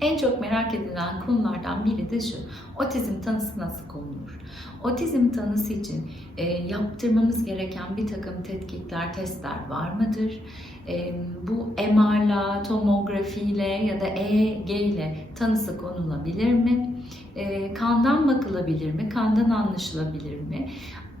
En çok merak edilen konulardan biri de şu. Otizm tanısı nasıl konulur? Otizm tanısı için e, yaptırmamız gereken bir takım tetkikler, testler var mıdır? E, bu MR'la, tomografiyle ya da EEG ile tanısı konulabilir mi? E, kandan bakılabilir mi? Kandan anlaşılabilir mi?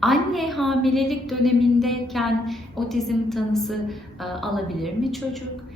Anne hamilelik dönemindeyken otizm tanısı e, alabilir mi çocuk?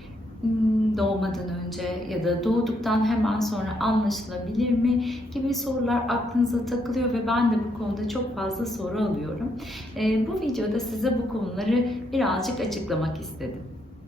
Hmm, doğmadan önce ya da doğduktan hemen sonra anlaşılabilir mi gibi sorular aklınıza takılıyor ve ben de bu konuda çok fazla soru alıyorum. Ee, bu videoda size bu konuları birazcık açıklamak istedim.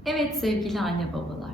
Evet sevgili anne babalar,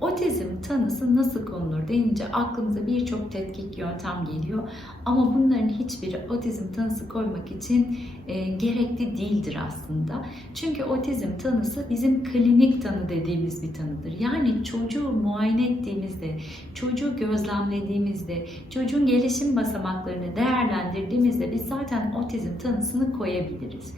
otizm tanısı nasıl konulur deyince aklımıza birçok tetkik yöntem geliyor ama bunların hiçbiri otizm tanısı koymak için e, gerekli değildir aslında. Çünkü otizm tanısı bizim klinik tanı dediğimiz bir tanıdır. Yani çocuğu muayene ettiğimizde, çocuğu gözlemlediğimizde, çocuğun gelişim basamaklarını değerlendirdiğimizde biz zaten otizm tanısını koyabiliriz.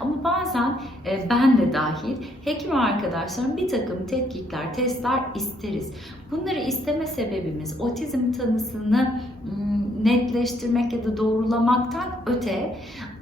Ama bazen e, ben de dahil hekim arkadaşlarım bir takım tetkikler, testler isteriz. Bunları isteme sebebimiz otizm tanısını ım, netleştirmek ya da doğrulamaktan öte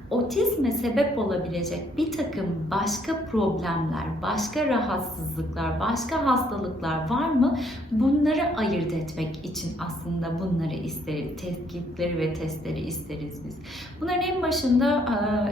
otizme sebep olabilecek bir takım başka problemler, başka rahatsızlıklar, başka hastalıklar var mı? Bunları ayırt etmek için aslında bunları isteriz, tetkikleri ve testleri isteriz biz. Bunların en başında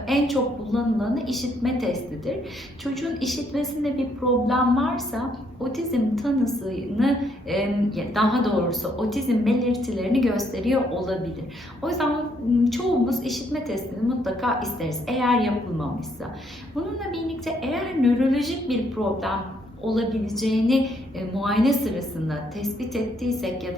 e, en çok kullanılanı işitme testidir. Çocuğun işitmesinde bir problem varsa otizm tanısını e, daha doğrusu otizm belirtilerini gösteriyor olabilir. O yüzden çoğumuz işitme testini mutlaka isteriz eğer yapılmamışsa. Bununla birlikte eğer nörolojik bir problem olabileceğini e, muayene sırasında tespit ettiysek ya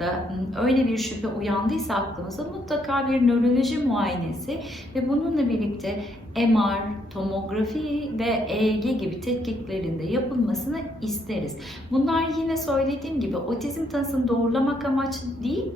da öyle bir şüphe uyandıysa aklımıza mutlaka bir nöroloji muayenesi ve bununla birlikte MR, tomografi ve EEG gibi tetkiklerinde yapılmasını isteriz. Bunlar yine söylediğim gibi otizm tanısını doğrulamak amaçlı değil,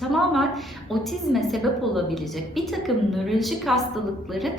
tamamen otizme sebep olabilecek bir takım nörolojik hastalıkların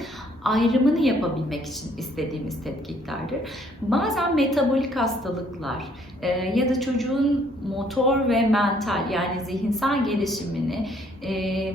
ayrımını yapabilmek için istediğimiz tetkiklerdir. Bazen metabolik hastalıklar e, ya da çocuğun motor ve mental yani zihinsel gelişimini e,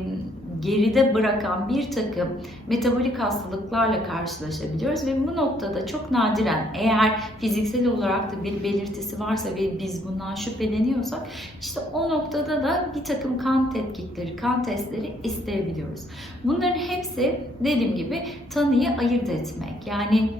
geride bırakan bir takım metabolik hastalıklarla karşılaşabiliyoruz ve bu noktada çok nadiren eğer fiziksel olarak da bir belirtisi varsa ve biz bundan şüpheleniyorsak işte o noktada da bir takım kan tetkikleri, kan testleri isteyebiliyoruz. Bunların hepsi dediğim gibi tanıyı ayırt etmek yani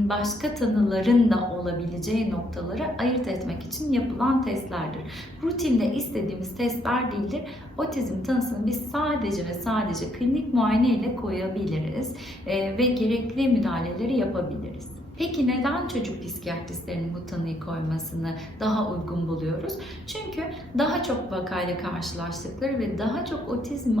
başka tanıların da olabileceği noktaları ayırt etmek için yapılan testlerdir. Rutinde istediğimiz testler değildir. Otizm tanısını biz sadece ve sadece klinik muayene ile koyabiliriz ve gerekli müdahaleleri yapabiliriz. Peki neden çocuk psikiyatristlerinin bu tanıyı koymasını daha uygun buluyoruz? Çünkü daha çok vakayla karşılaştıkları ve daha çok otizmi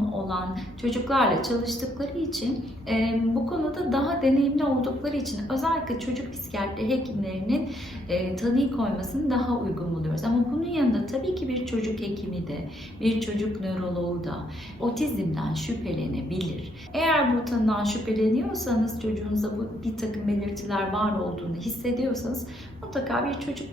olan çocuklarla çalıştıkları için e, bu konuda daha deneyimli oldukları için özellikle çocuk psikiyatri hekimlerinin e, tanıyı koymasını daha uygun buluyoruz. Ama bunun yanında tabii ki bir çocuk hekimi de, bir çocuk nöroloğu da otizmden şüphelenebilir. Eğer bu tanıdan şüpheleniyorsanız çocuğunuzda bu bir takım belirtiler var olduğunu hissediyorsanız mutlaka bir çocuk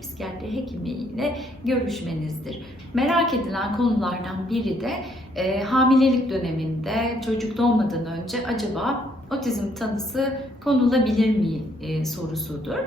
psikiyatri hekimiyle görüşmenizdir. Merak edilen konulardan biri de e, hamilelik döneminde çocuk doğmadan önce acaba otizm tanısı konulabilir mi e, sorusudur.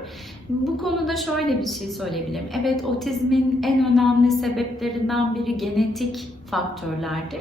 Bu konuda şöyle bir şey söyleyebilirim. Evet otizmin en önemli sebeplerinden biri genetik faktörlerdir.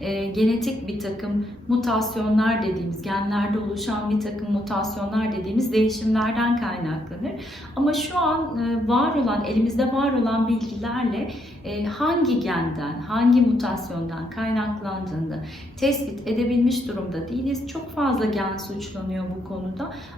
E, genetik bir takım mutasyonlar dediğimiz, genlerde oluşan bir takım mutasyonlar dediğimiz değişimlerden kaynaklanır. Ama şu an e, var olan, elimizde var olan bilgilerle e, hangi genden, hangi mutasyondan kaynaklandığını tespit edebilmiş durumda değiliz. Çok fazla gen suçlanıyor bu konuda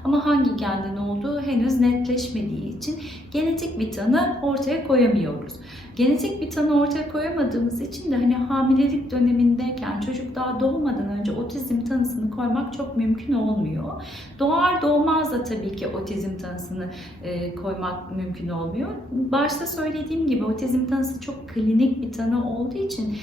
ama hangi genden olduğu henüz netleşmediği için genetik bir tanı ortaya koyamıyoruz. Genetik bir tanı ortaya koyamadığımız için de hani hamilelik dönemindeyken çocuk daha doğmadan önce otizm tanısını koymak çok mümkün olmuyor. Doğar doğmaz da tabii ki otizm tanısını e, koymak mümkün olmuyor. Başta söylediğim gibi otizm tanısı çok klinik bir tanı olduğu için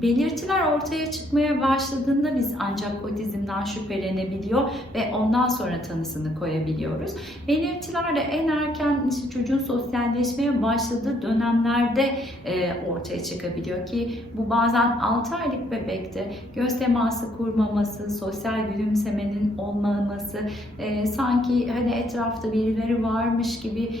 belirtiler ortaya çıkmaya başladığında biz ancak otizmden şüphelenebiliyor ve ondan sonra tanısını koyabiliyoruz. Belirtiler de en erken işte çocuğun sosyalleşmeye başladığı dönemlerde e, ortaya çıkabiliyor ki bu bazen 6 aylık bebekte göz teması kurmaması, sosyal gülümsemenin olmaması, e, sanki hani etrafta birileri varmış gibi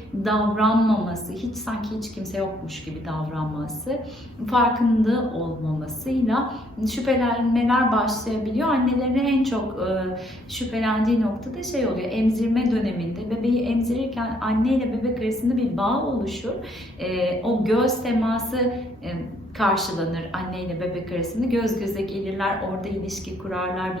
davranmaması, hiç sanki hiç kimse yokmuş gibi davranması, farkında olmamasıyla şüphelenmeler başlayabiliyor. Annelerin en çok e, şüphelendiği noktada şey oluyor, emzirme döneminde bebeği emzirirken anne ile bebek arasında bir bağ oluşur. E, o göz teması e, karşılanır anne ile bebek arasında. Göz göze gelirler, orada ilişki kurarlar,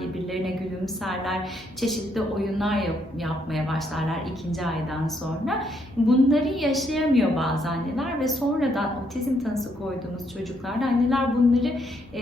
birbirlerine gülümserler, çeşitli oyunlar yap- yapmaya başlarlar ikinci aydan sonra. Bunları yaşayamıyor bazı anneler ve sonradan otizm tanısı koyduğumuz çocuklarda anneler bunları e,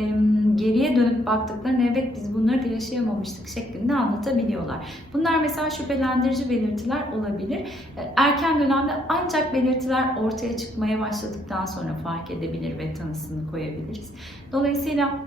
geriye dönüp baktıklarında evet biz bunları da yaşayamamıştık şeklinde anlatabiliyorlar. Bunlar mesela şüphelendirici belirtiler olabilir. E, Erken dönemde ancak belirtiler ortaya çıkmaya başladıktan sonra fark edebilir ve tanısını koyabiliriz. Dolayısıyla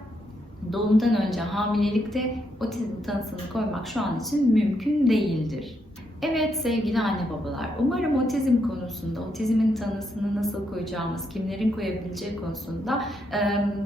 doğumdan önce hamilelikte otizm tanısını koymak şu an için mümkün değildir. Evet sevgili anne babalar, umarım otizm konusunda, otizmin tanısını nasıl koyacağımız, kimlerin koyabileceği konusunda e,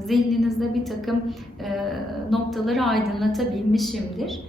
zihninizde bir takım e, noktaları aydınlatabilmişimdir.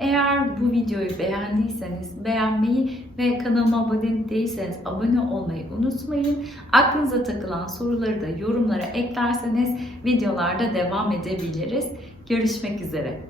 Eğer bu videoyu beğendiyseniz beğenmeyi ve kanalıma abone değilseniz abone olmayı unutmayın. Aklınıza takılan soruları da yorumlara eklerseniz videolarda devam edebiliriz. Görüşmek üzere.